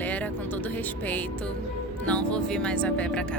galera, com todo respeito, não vou vir mais a pé pra cá.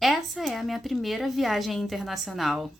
Essa é a minha primeira viagem internacional.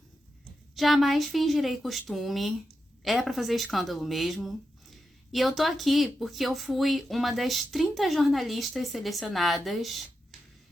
Jamais fingirei costume, é para fazer escândalo mesmo. E eu tô aqui porque eu fui uma das 30 jornalistas selecionadas,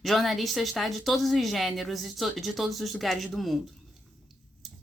jornalistas tá, de todos os gêneros e de todos os lugares do mundo,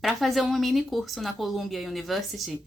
para fazer um mini curso na Columbia University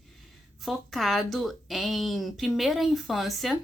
focado em primeira infância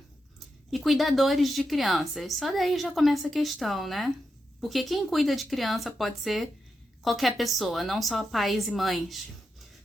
e cuidadores de crianças. Só daí já começa a questão, né? Porque quem cuida de criança pode ser qualquer pessoa, não só pais e mães,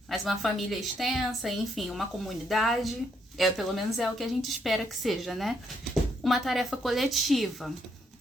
mas uma família extensa, enfim, uma comunidade. É, pelo menos é o que a gente espera que seja, né? Uma tarefa coletiva.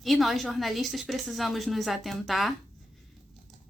E nós, jornalistas, precisamos nos atentar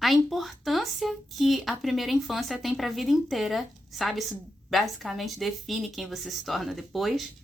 à importância que a primeira infância tem para a vida inteira, sabe? Isso basicamente define quem você se torna depois.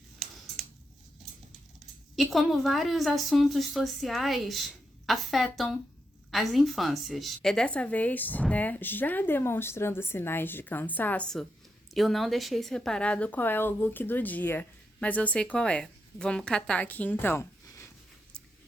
E como vários assuntos sociais afetam as infâncias. É dessa vez, né, já demonstrando sinais de cansaço, eu não deixei separado qual é o look do dia, mas eu sei qual é. Vamos catar aqui então.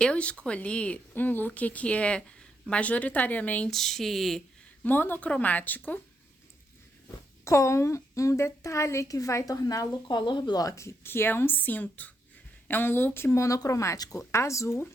Eu escolhi um look que é majoritariamente monocromático, com um detalhe que vai torná-lo color block, que é um cinto. É um look monocromático azul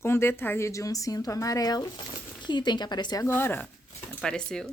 com detalhe de um cinto amarelo que tem que aparecer agora. Apareceu.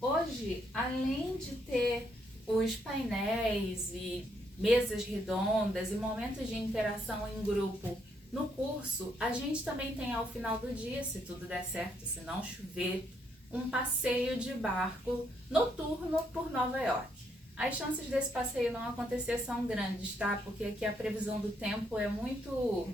Hoje, além de ter os painéis e mesas redondas e momentos de interação em grupo no curso, a gente também tem ao final do dia, se tudo der certo, se não chover, um passeio de barco noturno por Nova York. As chances desse passeio não acontecer são grandes, tá? Porque aqui a previsão do tempo é muito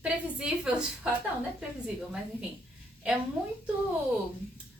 previsível. Não, não é previsível, mas enfim, é muito.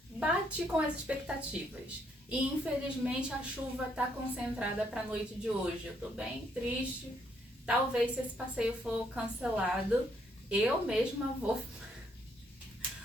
bate com as expectativas. E infelizmente a chuva está concentrada para a noite de hoje. Eu tô bem triste. Talvez se esse passeio for cancelado, eu mesma vou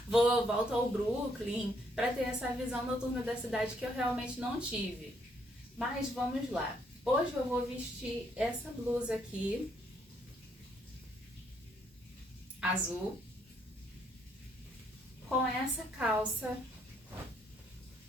vou volto ao Brooklyn para ter essa visão noturna da cidade que eu realmente não tive. Mas vamos lá. Hoje eu vou vestir essa blusa aqui azul com essa calça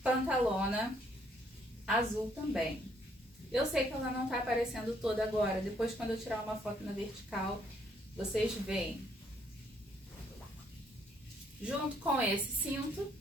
pantalona azul também. Eu sei que ela não tá aparecendo toda agora. Depois, quando eu tirar uma foto na vertical, vocês veem. Junto com esse cinto.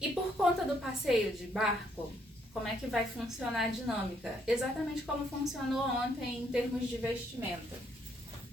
E por conta do passeio de barco, como é que vai funcionar a dinâmica? Exatamente como funcionou ontem em termos de vestimenta.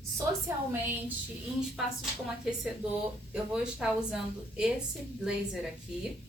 Socialmente, em espaços com aquecedor, eu vou estar usando esse blazer aqui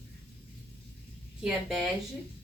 que é bege.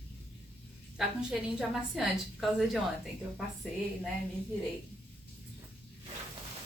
Tá com cheirinho de amaciante por causa de ontem, que eu passei, né? Me virei.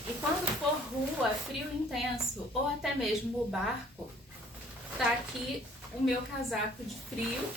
E quando for rua, frio intenso, ou até mesmo o barco, tá aqui o meu casaco de frio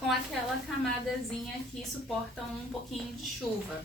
com aquela camadazinha que suporta um pouquinho de chuva.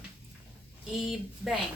E, bem,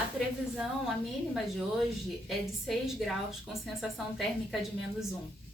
a previsão, a mínima de hoje é de 6 graus com sensação térmica de menos 1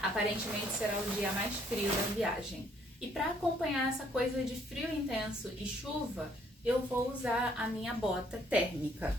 aparentemente será o dia mais frio da viagem. E para acompanhar essa coisa de frio intenso e chuva, eu vou usar a minha bota térmica.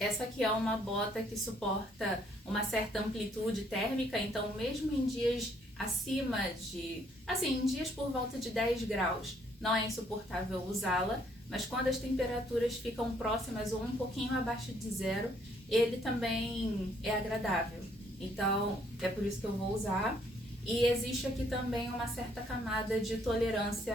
Essa aqui é uma bota que suporta uma certa amplitude térmica, então mesmo em dias acima de, assim, em dias por volta de 10 graus, não é insuportável usá-la, mas quando as temperaturas ficam próximas ou um pouquinho abaixo de zero, ele também é agradável. Então, é por isso que eu vou usar. E existe aqui também uma certa camada de tolerância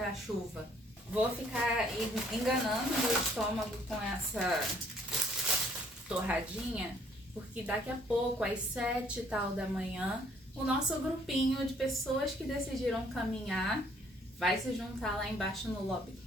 à chuva. Vou ficar enganando meu estômago com essa torradinha, porque daqui a pouco, às sete e tal da manhã, o nosso grupinho de pessoas que decidiram caminhar vai se juntar lá embaixo no lobby.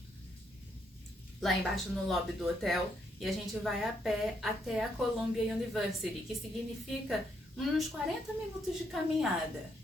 Lá embaixo no lobby do hotel. E a gente vai a pé até a Columbia University, que significa uns 40 minutos de caminhada.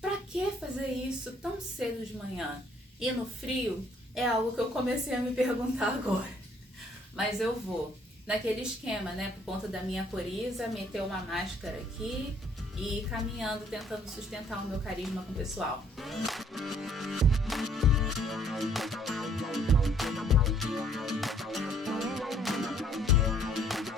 Para que fazer isso tão cedo de manhã? E no frio é algo que eu comecei a me perguntar agora. Mas eu vou naquele esquema, né? Por conta da minha coriza, meter uma máscara aqui e caminhando, tentando sustentar o meu carisma com o pessoal.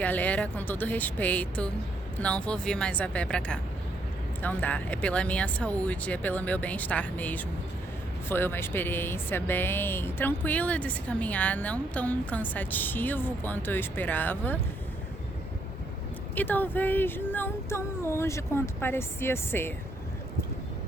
Galera, com todo respeito, não vou vir mais a pé pra cá. Não dá. É pela minha saúde, é pelo meu bem-estar mesmo. Foi uma experiência bem tranquila de se caminhar, não tão cansativo quanto eu esperava. E talvez não tão longe quanto parecia ser.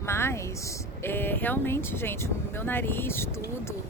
Mas, é, realmente, gente, o meu nariz, tudo,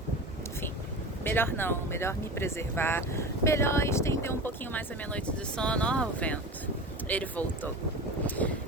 melhor não, melhor me preservar, melhor estender um pouquinho mais a minha noite de sono. Ó, o vento, ele voltou.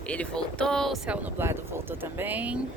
Ele voltou, o céu nublado voltou também.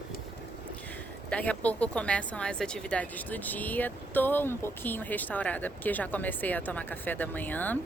Daqui a pouco começam as atividades do dia. Tô um pouquinho restaurada porque já comecei a tomar café da manhã.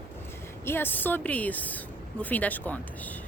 E é sobre isso, no fim das contas.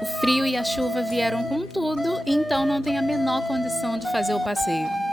O frio e a chuva vieram com tudo, então não tem a menor condição de fazer o passeio.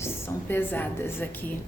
São pesadas aqui.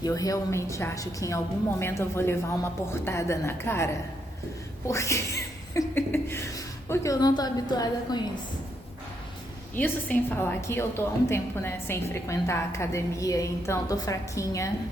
E eu realmente acho que em algum momento eu vou levar uma portada na cara, porque porque eu não tô habituada com isso. Isso sem falar que eu tô há um tempo, né, sem frequentar a academia, então eu tô fraquinha.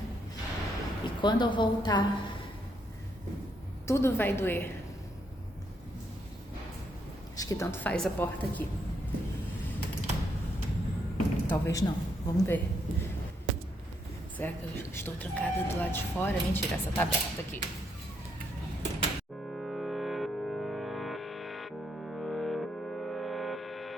E quando eu voltar, tudo vai doer. Acho que tanto faz a porta aqui. Talvez não. Vamos ver. Será que eu estou trancada do lado de fora? Mentira, essa tá aberta aqui.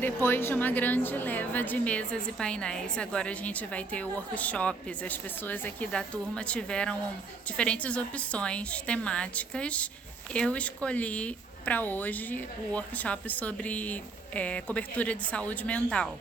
Depois de uma grande leva de mesas e painéis, agora a gente vai ter workshops. As pessoas aqui da turma tiveram diferentes opções temáticas. Eu escolhi para hoje o workshop sobre é, cobertura de saúde mental.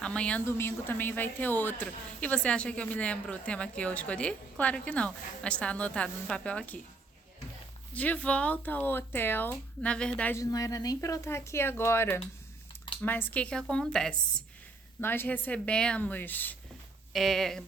Amanhã, domingo, também vai ter outro. E você acha que eu me lembro o tema que eu escolhi? Claro que não, mas está anotado no papel aqui. De volta ao hotel, na verdade não era nem para eu estar aqui agora, mas o que, que acontece? Nós recebemos é,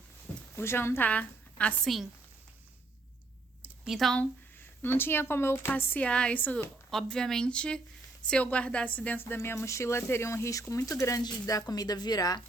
o jantar assim. Então, não tinha como eu passear. Isso, obviamente, se eu guardasse dentro da minha mochila, teria um risco muito grande da comida virar.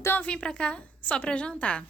Então eu vim para cá só para jantar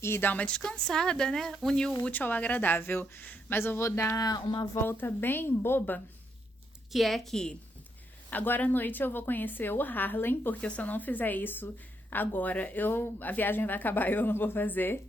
e dar uma descansada, né? Unir o útil ao agradável. Mas eu vou dar uma volta bem boba, que é que agora à noite eu vou conhecer o Harlem, porque se eu não fizer isso agora, eu a viagem vai acabar e eu não vou fazer.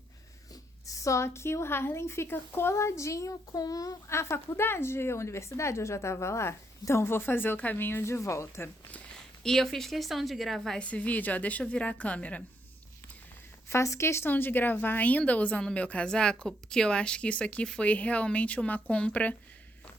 Só que o Harlem fica coladinho com a faculdade, a universidade, eu já tava lá. Então vou fazer o caminho de volta. E eu fiz questão de gravar esse vídeo, ó, deixa eu virar a câmera. Faço questão de gravar ainda usando meu casaco, porque eu acho que isso aqui foi realmente uma compra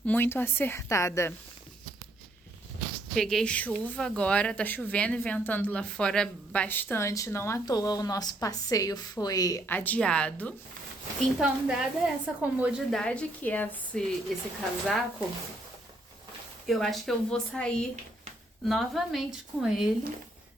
muito acertada. Peguei chuva agora, tá chovendo e ventando lá fora bastante, não à toa o nosso passeio foi adiado. Então, dada essa comodidade que é esse, esse casaco, eu acho que eu vou sair novamente com ele.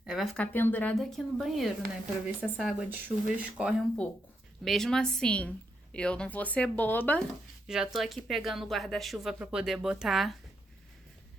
Vai ficar pendurado aqui no banheiro, né? Pra ver se essa água de chuva escorre um pouco. Mesmo assim, eu não vou ser boba. Já tô aqui pegando o guarda-chuva pra poder botar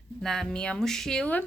na minha mochila.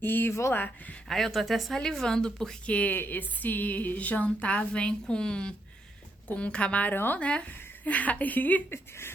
E vou lá. Aí eu tô até salivando porque esse jantar vem com, com um camarão, né? Aí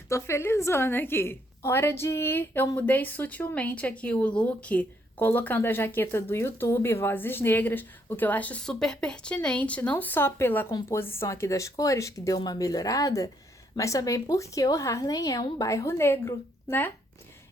tô felizona aqui. Hora de ir. Eu mudei sutilmente aqui o look, colocando a jaqueta do YouTube, Vozes Negras, o que eu acho super pertinente, não só pela composição aqui das cores, que deu uma melhorada, mas também porque o Harlem é um bairro negro, né?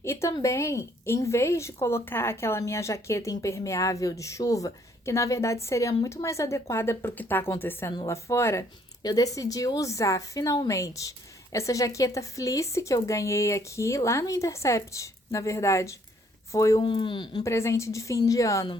E também, em vez de colocar aquela minha jaqueta impermeável de chuva, que na verdade seria muito mais adequada para o que está acontecendo lá fora, eu decidi usar finalmente essa jaqueta fleece que eu ganhei aqui lá no Intercept, na verdade. Foi um, um presente de fim de ano.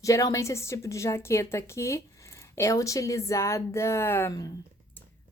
Geralmente esse tipo de jaqueta aqui é utilizada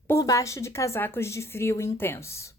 por baixo de casacos de frio intenso.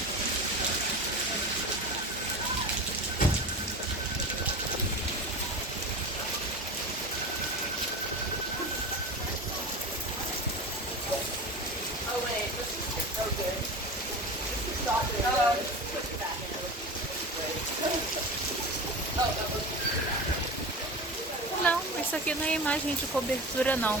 isso aqui não é imagem de cobertura, não.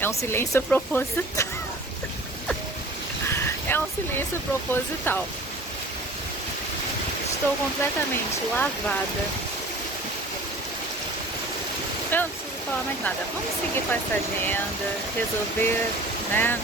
É um silêncio proposital. é um silêncio proposital. Estou completamente lavada. Eu não preciso falar mais nada. Vamos seguir com essa agenda, resolver, né?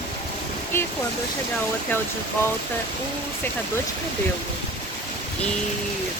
E quando eu chegar ao hotel de volta, o secador de cabelo e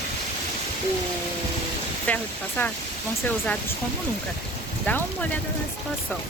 o ferro de passar vão ser usados como nunca. Dá uma olhada na situação.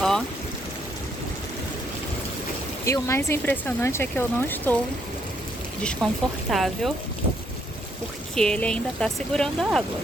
Ó. E o mais impressionante é que eu não estou desconfortável porque ele ainda está segurando a água.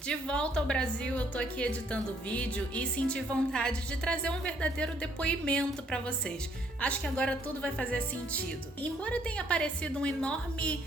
De volta ao Brasil, eu tô aqui editando o vídeo e senti vontade de trazer um verdadeiro depoimento para vocês. Acho que agora tudo vai fazer sentido. Embora tenha parecido um enorme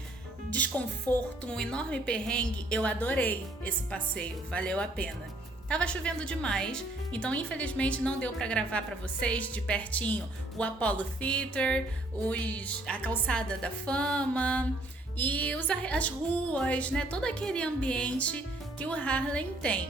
desconforto, um enorme perrengue, eu adorei esse passeio, valeu a pena. Tava chovendo demais, então infelizmente não deu para gravar para vocês de pertinho o Apollo Theater, os, a calçada da fama e os, as ruas, né? Todo aquele ambiente que o Harlem tem.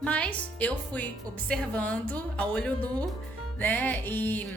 Mas eu fui observando a olho nu, né? E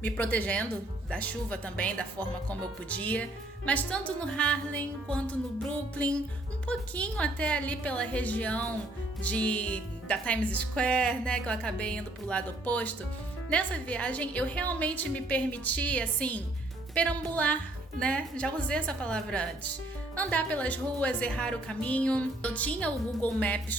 me protegendo da chuva também, da forma como eu podia. Mas tanto no Harlem quanto no Brooklyn, um pouquinho até ali pela região de da Times Square, né, que eu acabei indo pro lado oposto. Nessa viagem eu realmente me permiti assim perambular, né? Já usei essa palavra antes andar pelas ruas, errar o caminho. Eu tinha o Google Maps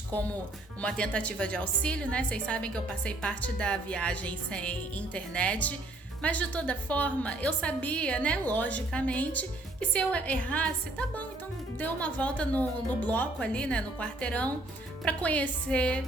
como uma tentativa de auxílio, né? Vocês sabem que eu passei parte da viagem sem internet. Mas de toda forma, eu sabia, né, logicamente, que se eu errasse, tá bom, então deu uma volta no, no bloco ali, né, no quarteirão, para conhecer,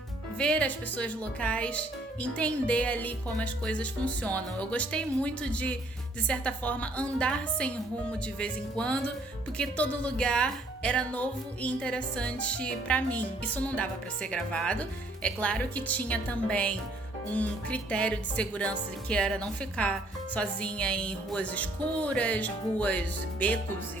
ver as pessoas locais, entender ali como as coisas funcionam. Eu gostei muito de de certa forma, andar sem rumo de vez em quando, porque todo lugar era novo e interessante para mim. Isso não dava para ser gravado. É claro que tinha também um critério de segurança que era não ficar sozinha em ruas escuras, ruas, becos e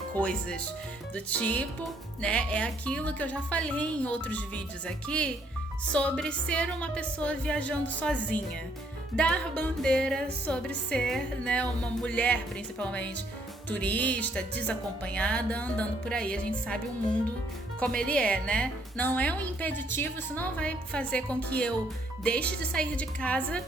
coisas do tipo, né? É aquilo que eu já falei em outros vídeos aqui sobre ser uma pessoa viajando sozinha dar bandeira sobre ser né, uma mulher, principalmente turista, desacompanhada, andando por aí. A gente sabe o mundo como ele é, né? Não é um impeditivo, isso não vai fazer com que eu deixe de sair de casa,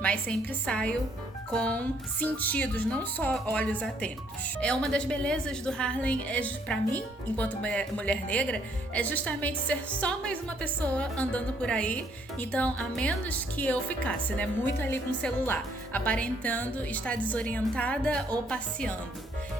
mas sempre saio com sentidos, não só olhos atentos. É uma das belezas do Harlem, é, para mim, enquanto mulher negra, é justamente ser só mais uma pessoa andando por aí. Então, a menos que eu ficasse, né, muito ali com o celular, aparentando estar desorientada ou passeando.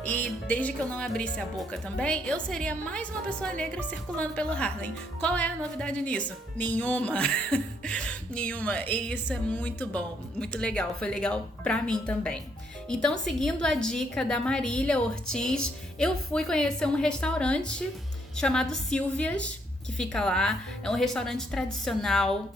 E desde que eu não abrisse a boca também, eu seria mais uma pessoa negra circulando pelo Harlem. Qual é a novidade nisso? Nenhuma. Nenhuma. E isso é muito bom, muito legal. Foi legal pra mim também. Então, seguindo a dica da Marília Ortiz, eu fui conhecer um restaurante chamado Silvias, que fica lá. É um restaurante tradicional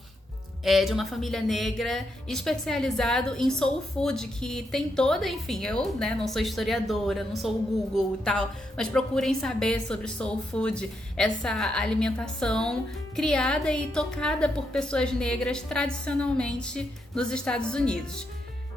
é, de uma família negra especializado em soul food, que tem toda, enfim, eu né, não sou historiadora, não sou o Google e tal, mas procurem saber sobre soul food, essa alimentação criada e tocada por pessoas negras tradicionalmente nos Estados Unidos.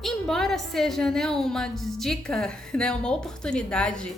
Embora seja né, uma dica, né, uma oportunidade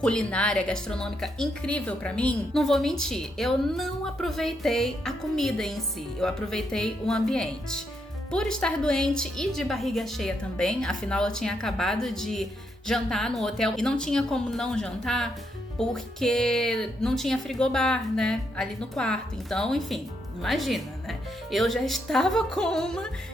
culinária, gastronômica incrível para mim, não vou mentir, eu não aproveitei a comida em si, eu aproveitei o ambiente. Por estar doente e de barriga cheia também, afinal eu tinha acabado de jantar no hotel e não tinha como não jantar porque não tinha frigobar, né, ali no quarto. Então, enfim, Imagina, né? Eu já estava com uma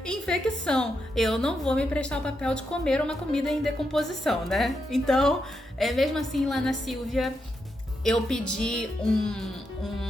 infecção. Eu não vou me prestar o papel de comer uma comida em decomposição, né? Então, é mesmo assim, lá na Silvia, eu pedi um,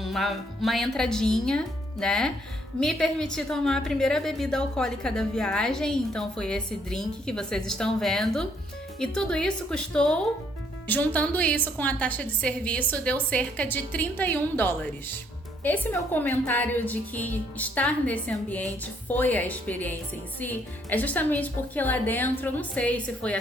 uma, uma entradinha, né? Me permiti tomar a primeira bebida alcoólica da viagem, então foi esse drink que vocês estão vendo. E tudo isso custou, juntando isso com a taxa de serviço, deu cerca de 31 dólares. Esse meu comentário de que estar nesse ambiente foi a experiência em si é justamente porque lá dentro, eu não sei se foi a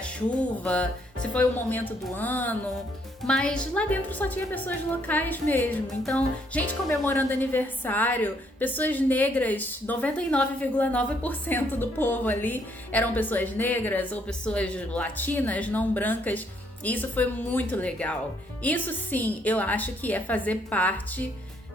chuva, se foi o momento do ano, Mas lá dentro só tinha pessoas locais mesmo. Então, gente comemorando aniversário, pessoas negras, 99,9% do povo ali eram pessoas negras ou pessoas latinas, não brancas. E isso foi muito legal. Isso sim, eu acho que é fazer parte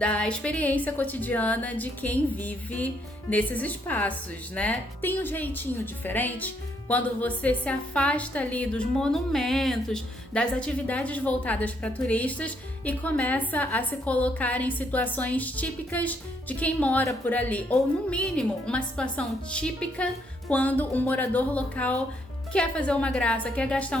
da experiência cotidiana de quem vive nesses espaços, né? Tem um jeitinho diferente quando você se afasta ali dos monumentos, das atividades voltadas para turistas e começa a se colocar em situações típicas de quem mora por ali, ou no mínimo, uma situação típica quando um morador local quer fazer uma graça, quer gastar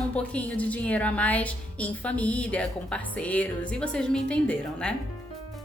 um pouquinho de dinheiro a mais em família, com parceiros, e vocês me entenderam, né?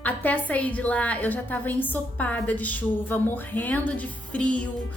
Até sair de lá, eu já estava ensopada de chuva, morrendo de frio,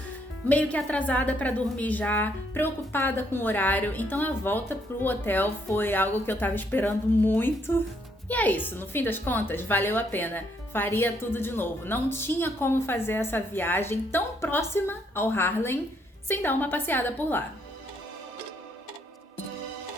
meio que atrasada para dormir já, preocupada com o horário. Então a volta pro hotel foi algo que eu estava esperando muito. E é isso, no fim das contas, valeu a pena. Faria tudo de novo. Não tinha como fazer essa viagem tão próxima ao Harlem sem dar uma passeada por lá.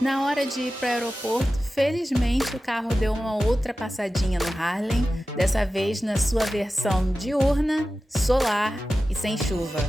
Na hora de ir para o aeroporto, felizmente o carro deu uma outra passadinha no Harlem, dessa vez na sua versão diurna, solar e sem chuva.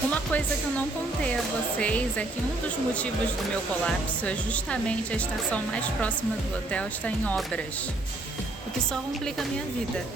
Uma coisa que eu não contei a vocês é que um dos motivos do meu colapso é justamente a estação mais próxima do hotel está em obras, o que só complica a minha vida.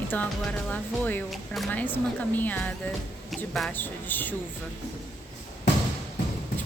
Então agora lá vou eu para mais uma caminhada debaixo de chuva.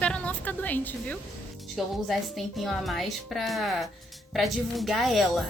Espero não ficar doente, viu? Acho que eu vou usar esse tempinho a mais pra, pra divulgar ela,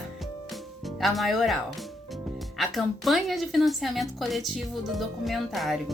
a maioral. A campanha de financiamento coletivo do documentário.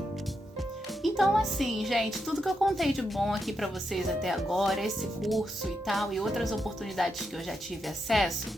Então, assim, gente, tudo que eu contei de bom aqui para vocês até agora, esse curso e tal, e outras oportunidades que eu já tive acesso,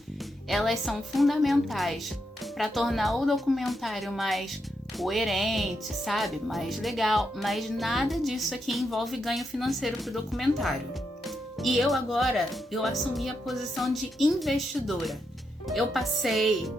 elas são fundamentais para tornar o documentário mais coerente, sabe? Mais legal, mas nada disso aqui envolve ganho financeiro para o documentário. E eu agora, eu assumi a posição de investidora. Eu passei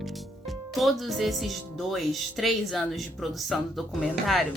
todos esses dois, três anos de produção do documentário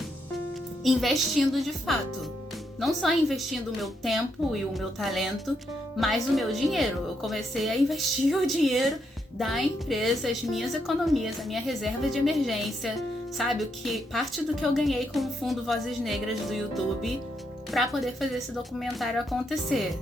investindo de fato. Não só investindo o meu tempo e o meu talento, mas o meu dinheiro. Eu comecei a investir o dinheiro da empresa, as minhas economias, a minha reserva de emergência, sabe? O que parte do que eu ganhei com o fundo Vozes Negras do YouTube para poder fazer esse documentário acontecer.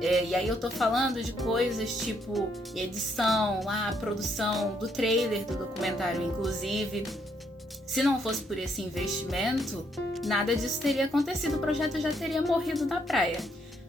É, e aí eu tô falando de coisas tipo edição, a produção do trailer do documentário, inclusive. Se não fosse por esse investimento, nada disso teria acontecido, o projeto já teria morrido na praia.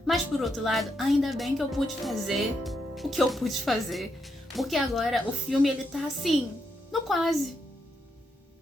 Mas por outro lado, ainda bem que eu pude fazer o que eu pude fazer, porque agora o filme ele tá assim, no quase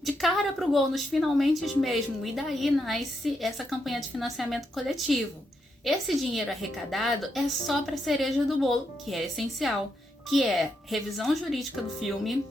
de cara pro gol nos finalmente mesmo, e daí nasce essa campanha de financiamento coletivo. Esse dinheiro arrecadado é só para cereja do bolo, que é essencial, que é revisão jurídica do filme,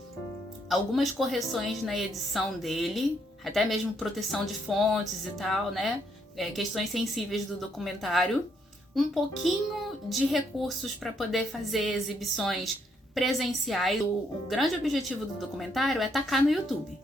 algumas correções na edição dele, até mesmo proteção de fontes e tal, né? É, questões sensíveis do documentário, um pouquinho de recursos para poder fazer exibições presenciais. O, o grande objetivo do documentário é tacar no YouTube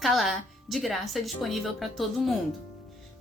ficar lá de graça disponível para todo mundo.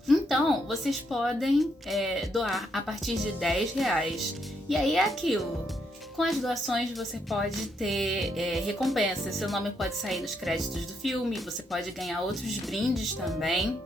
Então, vocês podem é, doar a partir de 10 reais. E aí é aquilo. Com as doações você pode ter é, recompensa. Seu nome pode sair nos créditos do filme, você pode ganhar outros brindes também.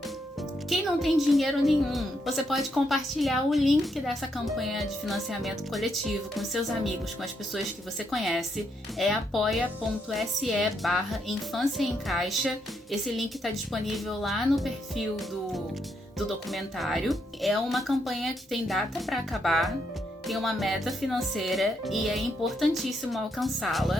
Quem não tem dinheiro nenhum, você pode compartilhar o link dessa campanha de financiamento coletivo com seus amigos, com as pessoas que você conhece. É apoia.se barra infância em caixa. Esse link está disponível lá no perfil do, do documentário. É uma campanha que tem data para acabar, tem uma meta financeira e é importantíssimo alcançá-la.